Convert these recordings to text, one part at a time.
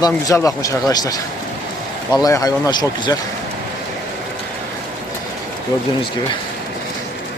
Adam güzel bakmış arkadaşlar. Vallahi hayvanlar çok güzel. Gördüğünüz gibi.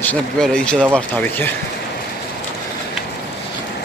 İçinde böyle ince de var tabii ki.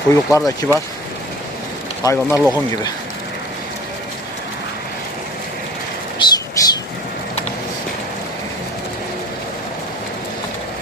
Kuyruklar da kibar. Hayvanlar lokum gibi.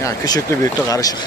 Yani küçüklü büyüklü karışık.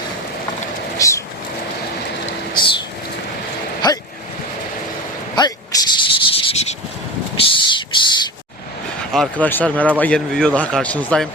Arkadaşlar merhaba yeni bir video daha karşınızdayım.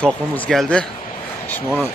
Tokumumuz geldi. Şimdi onu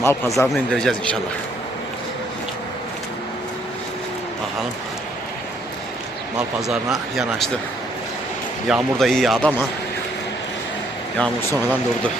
mal pazarına indireceğiz inşallah. Bakalım. Mal pazarına yanaştı. Yağmur da iyi yağdı ama yağmur sonradan durdu.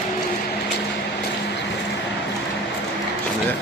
Şimdi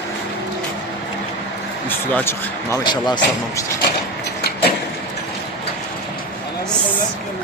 üstü açık. Mal inşallah ıslanmamıştır.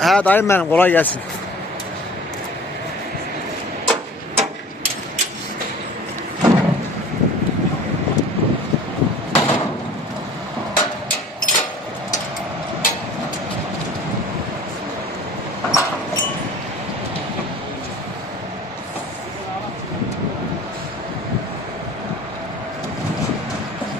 He dayım benim kolay gelsin.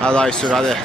Hadi ay sür hadi.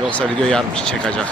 Yoksa video yarım çekecek.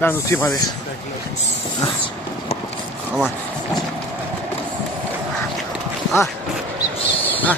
Ben tutayım hadi. Aman. Ah. Ah.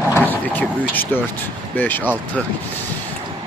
Bir, iki, üç, dört, beş, altı, on, on bir. On bir. Kış, kış, kış,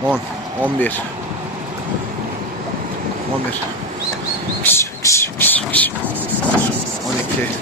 10, 11, 11, 12, 13, 15, 16, 17, 18,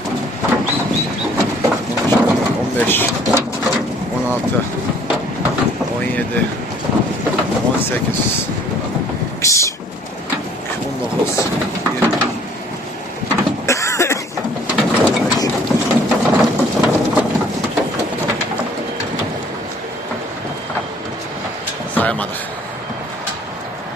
19,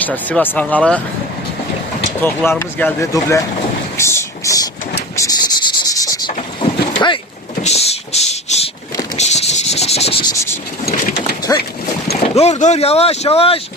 arkadaşlar Sivas Kangalı toklarımız geldi duble. Hey! Hey! Dur dur yavaş yavaş.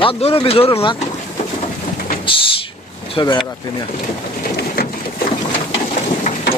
Lan durun bir durun lan. Tövbe yarabbim ya.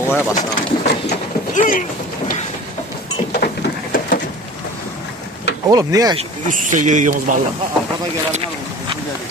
Olaya bas lan. Oğlum niye üst üste yığıyorsunuz valla? Arkada gelenler oldu. hızlı geldi.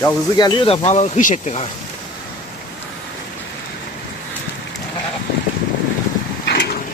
Ya hızlı geliyor da malı hış ettik ha.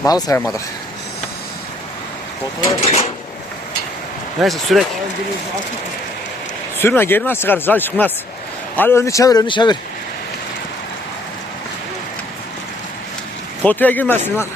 Malı sayamadık. Fotoğraf Neyse sürek. Sürme geri nasıl çıkarız hadi çıkmaz. Hadi önünü çevir önünü çevir. Potaya girmesin lan.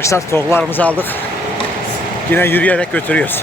Arkadaşlar toklarımızı aldık. Yine yürüyerek götürüyoruz.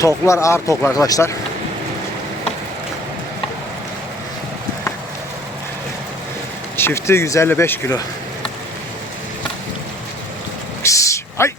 toklar ağır toklar arkadaşlar. Çifti 155 kilo. Ay.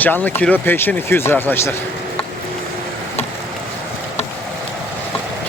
Canlı kilo peşin 200 lira arkadaşlar.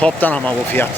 Toptan ama bu fiyat.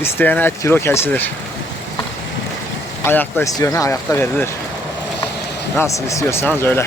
İsteyene et kilo kesilir. Ayakta isteyene ayakta verilir. Nasıl istiyorsanız öyle.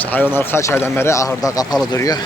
İşte hayvanlar kaç aydan beri ahırda kapalı duruyor.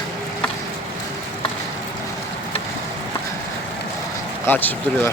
Kaçıp duruyorlar.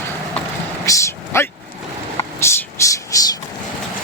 Kış, ay. Kış, kış, kış.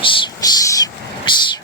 Kış, kış, kış.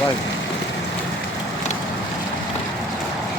Bay.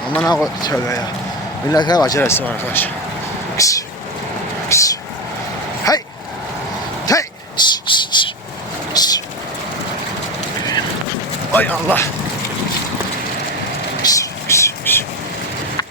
Aman ha tövbe ya. Millet hep acelesi var arkadaş. Kış, kış. Hey. Hey. Kış, kış, kış. Kış. Ay Allah. Kış, kış, kış.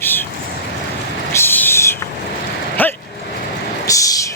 Kış. Kış. Hey. Kış.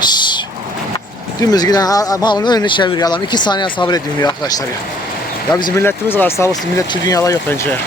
Kış. Dümdüz giden malın önünü çeviriyor adam. İki saniye sabredin diyor arkadaşlar ya. Ya bizim milletimiz var olsun. Millet şu dünyada yok bence ya.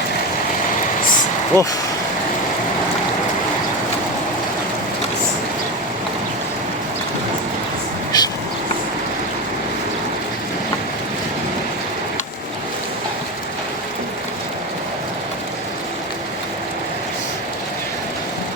Of.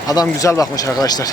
Adam güzel bakmış arkadaşlar.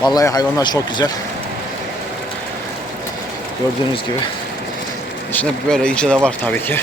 Vallahi hayvanlar çok güzel. Gördüğünüz gibi. İçinde böyle ince de var tabii ki.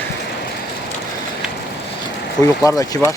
Kuyruklar da kibar.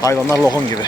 Hayvanlar lokum gibi.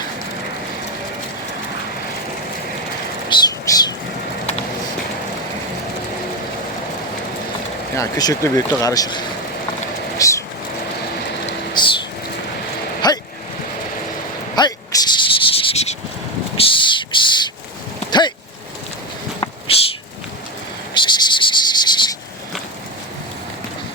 Yani küçüklü büyüklü karışık.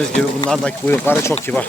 Gördüğünüz gibi bunların da kuyrukları çok kibar.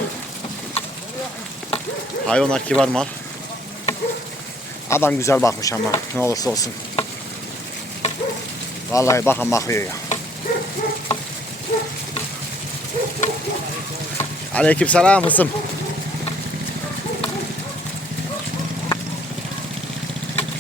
Hayvanlar kibar mal. Adam güzel bakmış ama ne olursa olsun. Vallahi bakın bakıyor ya. Aleyküm selam hısım.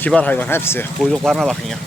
Kibar hayvan hepsi. Kuyruklarına bakın ya.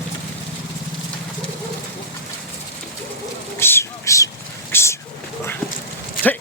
Kış, kış, kış. Hey.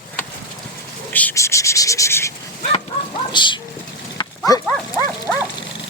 Kış, kış, kış, kış, kış, kış. Kış. Hey.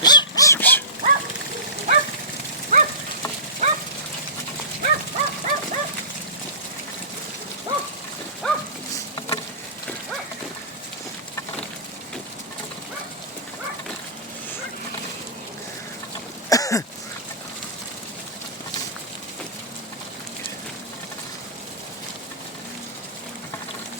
Kış, kış, kış.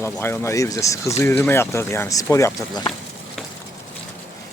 Vallahi bu hayvanlar iyi bize hızlı yürüme yaptırdı yani spor yaptırdılar.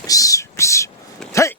Kış, kış. Hey!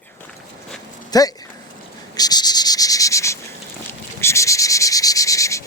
Hey! Kış, kış, kış, kış, kış, kış. Kış, kış, kış, kış, kış, kış, kış,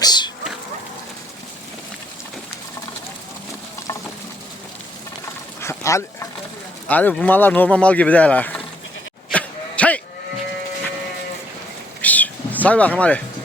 kış. Ali, Ali bu mallar normal mal gibi değil ha. Hey! Kış. Say bakayım Ali.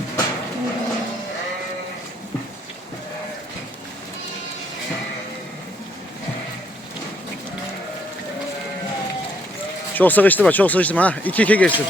Çok sıkıştırma, çok sıkıştırma ha. 2-2 geçsin.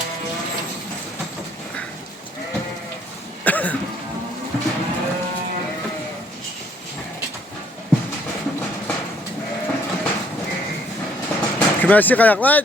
Kümesi kayaklar.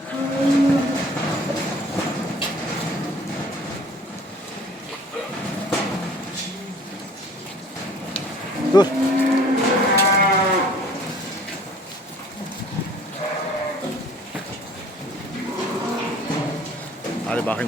Dur.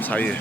Sayıyor.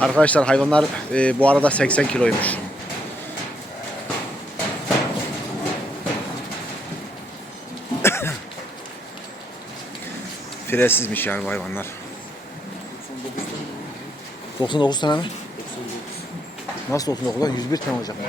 Arkadaşlar hayvanlar e, bu arada 80 kiloymuş. Firesizmiş yani bu hayvanlar. 99 tane mi? Nasıl 99 lan? 101 tane olacak mı?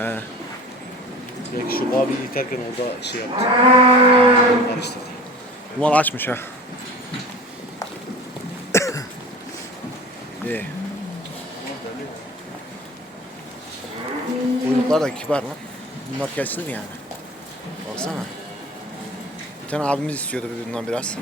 He. Belki şu abi iterken orada şey yaptı. Karıştırdı. Bu mal açmış ha. İyi. Kuyruklar da kibar lan. Bunlar kesilir yani. Baksana. Bir tane abimiz istiyordu bundan biraz.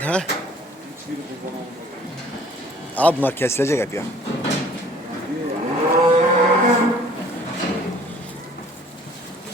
He? Abi bunlar kesilecek hep ya.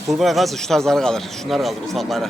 Kurbana kalsın şu tarzları kalır. Şunlar kalır ufakları.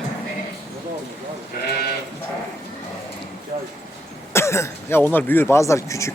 ya onlar büyür bazıları küçük.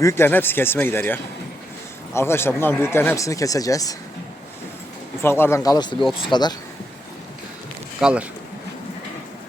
Büyüklerin hepsi kesime gider ya. Arkadaşlar bunların büyüklerin hepsini keseceğiz. Ufaklardan kalırsa bir 30 kadar kalır.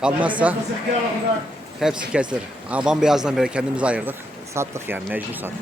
Kalmazsa hepsi kesilir. Ama bambeyazdan beri kendimizi ayırdık. Sattık yani mecbur sattık.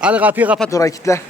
Hadi kapıyı kapat orayı kitle.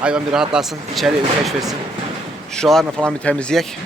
Hayvan bir rahatlasın. içeri bir keşfetsin. Şuralarını falan bir temizleyek.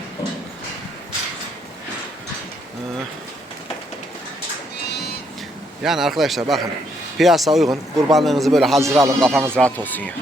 Yani arkadaşlar bakın. Piyasa uygun. Kurbanlığınızı böyle hazır alın. Kafanız rahat olsun ya.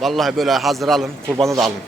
Vallahi böyle hazır alın. Kurbanı da alın.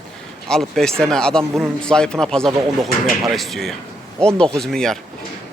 Alıp besleme. Adam bunun zayıfına pazarda 19 milyar para istiyor ya. 19 milyar.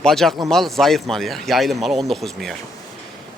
Bacaklı mal zayıf mal ya. Yaylı mal 19 milyar.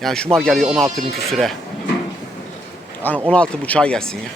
Yani şu mal geliyor 16 bin küsüre. Hani 16 buçuğa gelsin ya.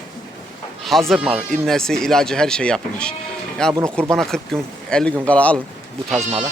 Hazır mal. İnnesi, ilacı her şey yapılmış. Yani bunu kurbana 40 gün, 50 gün kala alın bu tarz malı.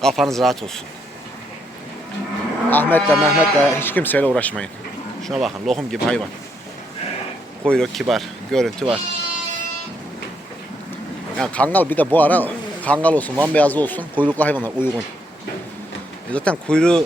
Kafanız rahat olsun. Ahmet'le Mehmet'le hiç kimseyle uğraşmayın. Şuna bakın lohum gibi hayvan. Kuyruk kibar, görüntü var. Yani kangal bir de bu ara kangal olsun, van beyazlı olsun kuyruklu hayvanlar uygun. E Zaten kuyruğu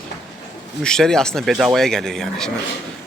müşteri aslında bedavaya geliyor yani. Şimdi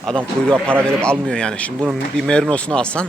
adam kuyruğa para verip almıyor yani. Şimdi bunun bir merinosunu alsan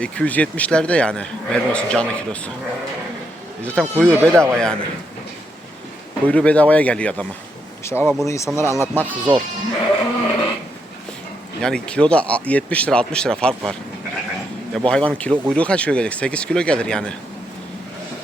270'lerde yani merinosun canlı kilosu. E Zaten kuyruğu bedava yani. Kuyruğu bedavaya geliyor adama. İşte ama bunu insanlara anlatmak zor. Yani kiloda 70 lira 60 lira fark var. Ya bu hayvanın kilo kuyruğu kaç kilo gelecek? 8 kilo gelir yani.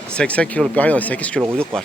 80 kiloluk bir hayvan 8 kilo kuyruk var.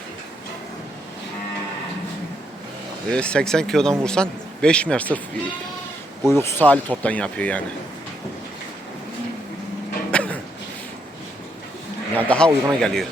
E 80 kilodan vursan 5 milyar sırf kuyruksuz hali toptan yapıyor yani. yani daha uyguna geliyor.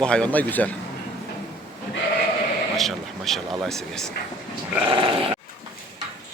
Bu hayvan da güzel. Maşallah maşallah Allah esirgesin.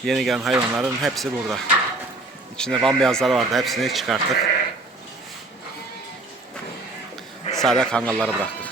Yeni gelen hayvanların hepsi burada. İçinde bambeyazları vardı. Hepsini çıkarttık. Sadece kangalları bıraktık.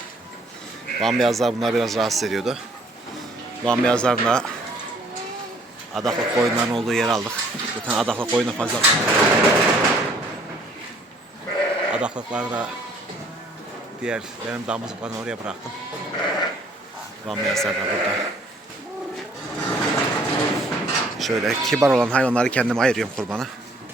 Bambeyazlar bunlar biraz rahatsız ediyordu. Bambeyazların da adaklı koyunların olduğu yere aldık. Zaten adaklı koyunu fazla Adaklıkları da diğer benim damızlıklarını oraya bıraktım. Bambeyazlar da burada. Şöyle kibar olan hayvanları kendim ayırıyorum kurbana.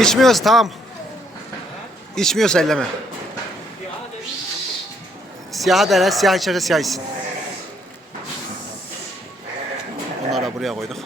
İçmiyoruz tamam. İçmiyorsa elleme. Siyah dene, siyah içeride siyah içsin. Bunları da buraya koyduk.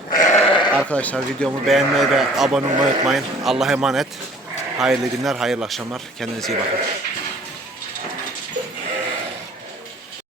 Arkadaşlar videomu beğenmeyi ve abone olmayı unutmayın. Allah'a emanet. Hayırlı günler, hayırlı akşamlar. Kendinize iyi bakın.